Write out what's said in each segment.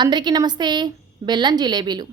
అందరికీ నమస్తే. బెల్లం జిలేబీలు.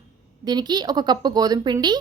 దీనికి ఒక కప్పు గోధుమ పిండి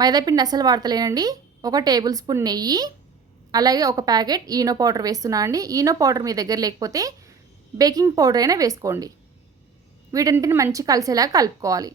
మైదాపిండి అసలు వాడతలేనండి. ఒక టేబుల్ స్పూన్ నెయ్యి అలాగే ఒక ప్యాకెట్ ఈనో పౌడర్ వేస్తున్నా అండి. ఈనో పౌడర్ మీ దగ్గర లేకపోతే బేకింగ్ పౌడర్ అయినా వేసుకోండి. వీటన్నిటిని మంచి కలిసేలాగా కలుపుకోవాలి.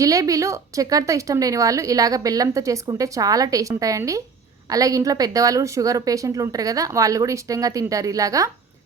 జిలేబీలు చక్కెరతో ఇష్టం లేని వాళ్ళు ఇలాగ బెల్లంతో చేసుకుంటే చాలా టేస్ట్ ఉంటాయండి. అలాగే ఇంట్లో పెద్దవాళ్ళు షుగర్ పేషెంట్లు ఉంటారు కదా వాళ్ళు కూడా ఇష్టంగా తింటారు ఇలాగా.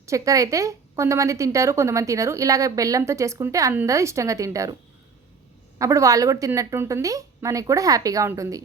చక్కెర అయితే కొంతమంది తింటారు కొంతమంది తినరు. ఇలాగ బెల్లంతో చేసుకుంటే అందరూ ఇష్టంగా తింటారు. అప్పుడు వాళ్ళు కూడా తిన్నట్టు ఉంటుంది మనకి కూడా హ్యాపీగా ఉంటుంది.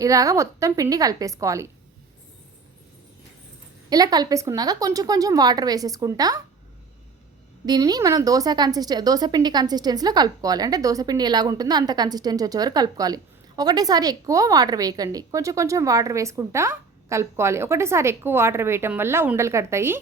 ఇలాగ మొత్తం పిండి కలిపేసుకోవాలి. ఇలా కలిపేసుకున్నాక కొంచెం కొంచెం వాటర్ వేసేసుకుంటా దీనిని మనం దోశ కన్సిస్టె దోశ పిండి కన్సిస్టెన్సీలో కలుపుకోవాలి. అంటే దోశ పిండి ఎలాగ ఉంటుందో అంత కన్సిస్టెన్సీ వచ్చే వరకు కలుపుకోవాలి. ఒకటేసారి ఎక్కువ వాటర్ వేయకండి. కొంచెం కొంచెం వాటర్ వేసుకుంటా కలుపుకోవాలి. ఒకటేసారి ఎక్కువ వాటర్ వేయటం వల్ల ఉండలు కడతాయి.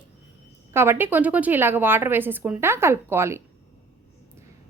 కాబట్టి కొంచెం కొంచెం ఇలాగ వాటర్ వేసేసుకుంటా కలుపుకోవాలి.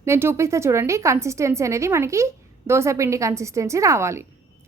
నేను చూపిస్తే చూడండి కన్సిస్టెన్సీ అనేది మనకి దోశ పిండి కన్సిస్టెన్సీ రావాలి.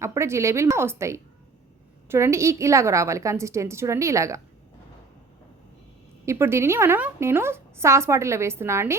అప్పుడే జిలేబీలు వస్తాయి. చూడండి ఈ ఇలాగ రావాలి కన్సిస్టెన్సీ చూడండి ఇలాగా. ఇప్పుడు దీనిని మనం నేను సాస్ బాటిల్లో వేస్తున్నా అండి.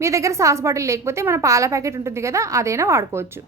మీ దగ్గర సాస్ బాటిల్ లేకపోతే మన పాల ప్యాకెట్ ఉంటుంది కదా అదైనా వాడుకోవచ్చు.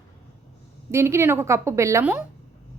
దీనికి నేను ఒక కప్పు బెల్లము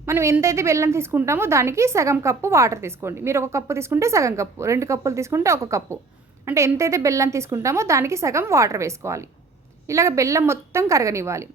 మనం ఎంతైతే బెల్లం తీసుకుంటామో దానికి సగం కప్పు వాటర్ తీసుకోండి. మీరు ఒక కప్పు తీసుకుంటే సగం కప్పు రెండు కప్పులు తీసుకుంటే ఒక కప్పు. అంటే ఎంతైతే బెల్లం తీసుకుంటామో దానికి సగం వాటర్ వేసుకోవాలి. ఇలాగ బెల్లం మొత్తం కరగనివ్వాలి.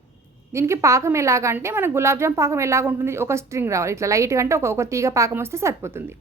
దీనికి పాకం ఎలాగ అంటే మన గులాబ్జామ్ పాకం ఎలాగ ఉంటుంది? ఒక స్ట్రింగ్ రావాలి. ఇట్లా లైట్గా అంటే ఒక ఒక తీగ పాకం వస్తే సరిపోతుంది.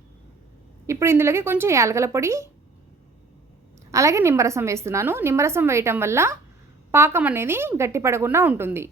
ఇప్పుడు ఇందులోకి కొంచెం యాలకల పొడి అలాగే నిమ్మరసం వేస్తున్నాను. నిమ్మరసం వేయటం వల్ల పాకం అనేది గట్టిపడకుండా ఉంటుంది.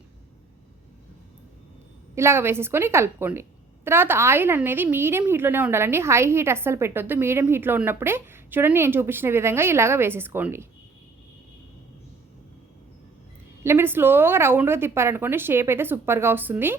ఇలాగ వేసేసుకొని కలుపుకోండి. తర్వాత ఆయిల్ అనేది మీడియం హీట్లోనే ఉండాలండి. హై హీట్ అస్సలు పెట్టొద్దు. మీడియం హీట్లో ఉన్నప్పుడే చూడండి నేను చూపించిన విధంగా ఇలాగ వేసేసుకోండి. ఇలా మీరు స్లోగా రౌండ్గా తిప్పారనుకోండి షేప్ అయితే సూపర్గా వస్తుంది.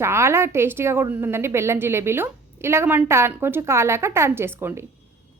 చాలా టేస్టీగా కూడా ఉంటుందండి బెల్లం జిలేబీలు. ఇలాగ మనం టర్న్ కొంచెం కాలాక టర్న్ చేసుకోండి.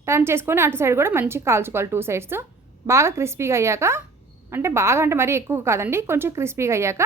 టర్న్ చేసుకొని అటు సైడ్ కూడా మంచిగా కాల్చుకోవాలి టూ సైడ్స్. బాగా క్రిస్పీగా అయ్యాక అంటే బాగా అంటే మరీ ఎక్కువ కాదండి కొంచెం క్రిస్పీగా అయ్యాక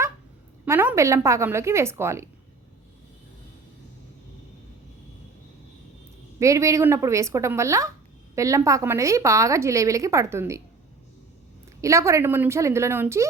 మనం బెల్లం పాకంలోకి వేసుకోవాలి. వేడి వేడిగా ఉన్నప్పుడు వేసుకోవటం వల్ల బెల్లం పాకం అనేది బాగా జిలేబీలకి పడుతుంది. ఇలా ఒక రెండు మూడు నిమిషాలు ఇందులోనే ఉంచి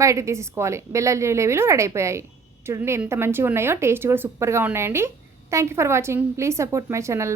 బయటకు తీసేసుకోవాలి. బెల్లం జిలేబీలు రెడీ అయిపోయాయి. చూడండి ఎంత మంచిగా ఉన్నాయో టేస్ట్ కూడా సూపర్గా ఉన్నాయండి. Thank you for watching please support my channel